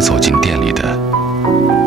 走进店里的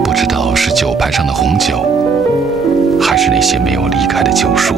不知道是酒牌上的红酒还是那些没有离开的酒叔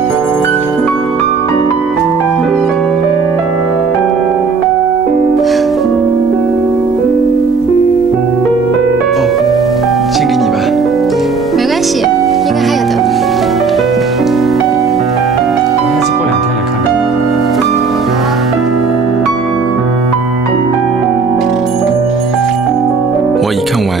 已看完，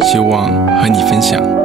希望和你分享。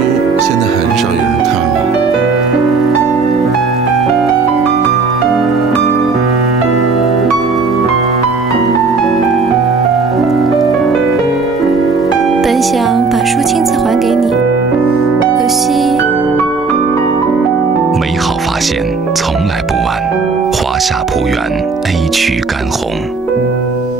书现在很少有人看了。本想把书亲自还给你，可惜美好发现从来不晚，华夏浦园 A 区干红。